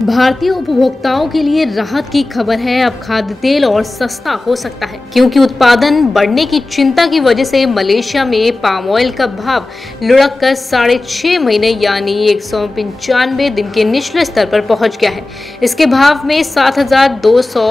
भारतीय उपभोक्ताओं के लिए राहत की खबर है। अब खाद्य तेल और सस्ता हो सकता है, क्योंकि उत्पादन बढ़ने की चिंता की वजह से मलेशिया में पाम ऑयल का भाव लुढ़क कर साढ़े छः महीने यानी एक सौ पंचानवे दिन के निचले स्तर पर पहुँच गया है। इसके भाव में सात हज़ार दो सौ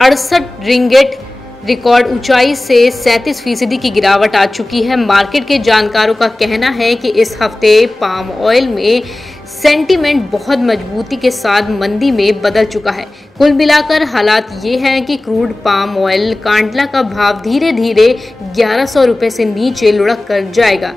अड़सठ रिंगेट रिकॉर्ड ऊंचाई से सैंतीस फ़ीसदी की गिरावट आ चुकी है। मार्केट के जानकारों का कहना है कि इस हफ़्ते पाम ऑयल में सेंटीमेंट बहुत मजबूती के साथ मंदी में बदल चुका है। कुल मिलाकर हालात ये हैं कि क्रूड पाम ऑयल कांडला का भाव धीरे धीरे ग्यारह सौ रुपये से नीचे लुढ़क कर जाएगा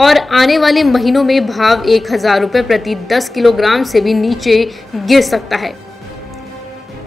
और आने वाले महीनों में भाव एक हज़ार रुपये प्रति दस किलोग्राम से भी नीचे गिर सकता है।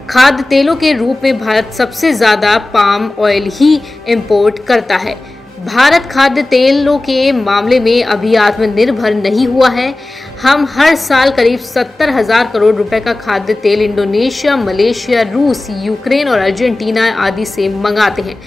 खाद्य तेलों के रूप में भारत सबसे ज़्यादा पाम ऑयल ही इंपोर्ट करता है। भारत खाद्य तेलों के मामले में अभी आत्मनिर्भर नहीं हुआ है। हम हर साल करीब सत्तर हज़ार करोड़ रुपए का खाद्य तेल इंडोनेशिया, मलेशिया, रूस, यूक्रेन और अर्जेंटीना आदि से मंगाते हैं।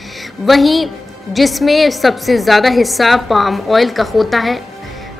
वहीं जिसमें सबसे ज़्यादा हिस्सा पाम ऑयल का होता है।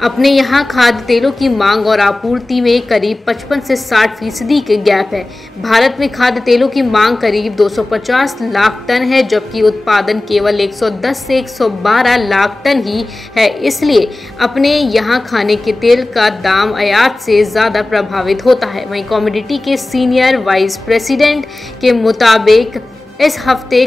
अपने यहाँ खाद्य तेलों की मांग और आपूर्ति में करीब 55 से 60 फ़ीसदी के गैप है। भारत में खाद्य तेलों की मांग करीब 250 लाख टन है, जबकि उत्पादन केवल 110 से 112 लाख टन ही है। इसलिए अपने यहाँ खाने के तेल का दाम आयात से ज़्यादा प्रभावित होता है। वहीं कॉमोडिटी के सीनियर वाइस प्रेसिडेंट के मुताबिक इस हफ़्ते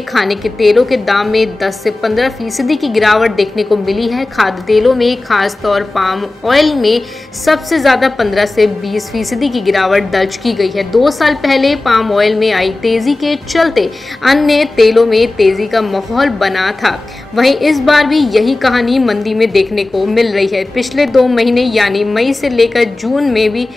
खाने के तेलों के दाम में 10 से 15 फ़ीसदी की गिरावट देखने को मिली है। खाद्य तेलों में खास तौर पाम ऑयल में सबसे ज़्यादा 15 से 20 फ़ीसदी की गिरावट दर्ज की गई है। दो साल पहले पाम ऑयल में आई तेज़ी के चलते अन्य तेलों में तेज़ी का माहौल बना था। वहीं इस बार भी यही कहानी मंदी में देखने को मिल रही है। पिछले दो महीने यानी मई से लेकर जून में भी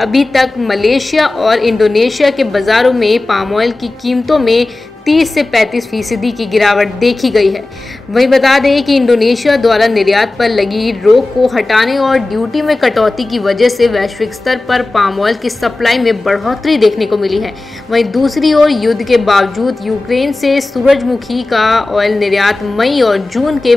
अभी तक मलेशिया और इंडोनेशिया के बाज़ारों में पाम ऑयल की कीमतों में 30 से 35 फ़ीसदी की गिरावट देखी गई है। वहीं बता दें कि इंडोनेशिया द्वारा निर्यात पर लगी रोक को हटाने और ड्यूटी में कटौती की वजह से वैश्विक स्तर पर पाम ऑयल की सप्लाई में बढ़ोतरी देखने को मिली है। वहीं दूसरी ओर युद्ध के बावजूद यूक्रेन से सूरजमुखी का ऑयल निर्यात मई और जून के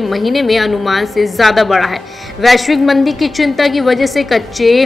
महीने में अनुमान से ज़्यादा बढ़ा है। वैश्विक मंदी की चिंता की वजह से कच्चे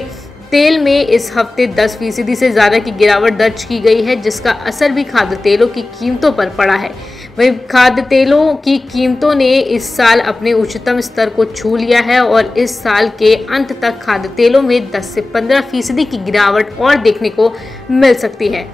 तेल में इस हफ़्ते 10 फ़ीसदी से ज़्यादा की गिरावट दर्ज की गई है, जिसका असर भी खाद्य तेलों की कीमतों पर पड़ा है। वहीं खाद्य तेलों की कीमतों ने इस साल अपने उच्चतम स्तर को छू लिया है और इस साल के अंत तक खाद्य तेलों में 10 से 15 फ़ीसदी की गिरावट और देखने को मिल सकती है।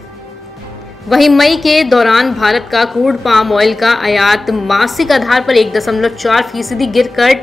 वहीं मई के दौरान भारत का क्रूड पाम ऑयल का आयात मासिक आधार पर एक दशमलव चार फ़ीसदी गिर कर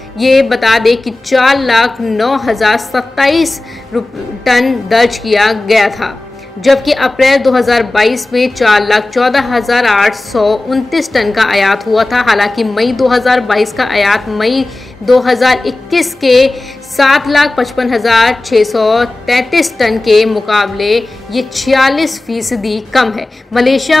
ये बता दें कि चार लाख नौ हज़ार सत्ताईस टन दर्ज किया गया था, जबकि अप्रैल 2022 में चार लाख चौदह हज़ार आठ सौ उनतीस टन का आयात हुआ था। हालाँकि मई 2022 का आयात मई 2021 के सात लाख पचपन हज़ार छः सौ तैंतीस टन के मुकाबले ये छियालीस फ़ीसदी कम है। मलेशिया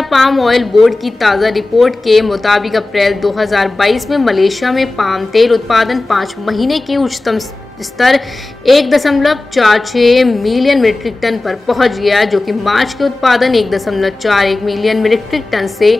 पाम ऑयल बोर्ड की ताज़ा रिपोर्ट के मुताबिक अप्रैल 2022 में मलेशिया में पाम तेल उत्पादन पाँच महीने के उच्चतम स्तर एक दशमलव चार छः मिलियन मीट्रिक टन पर पहुँच गया, जो कि मार्च के उत्पादन एक दशमलव चार एक मिलियन मीट्रिक टन से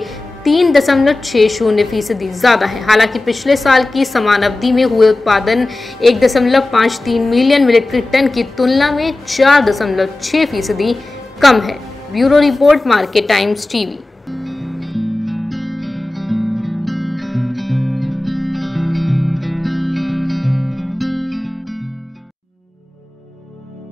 तीन दशमलव छः शून्य फ़ीसदी ज़्यादा है। हालाँकि पिछले साल की समान अवधि में हुए उत्पादन एक दशमलव पाँच तीन मिलियन मीट्रिक टन की तुलना में चार दशमलव छः फ़ीसदी कम है। Bureau report, Market Times TV.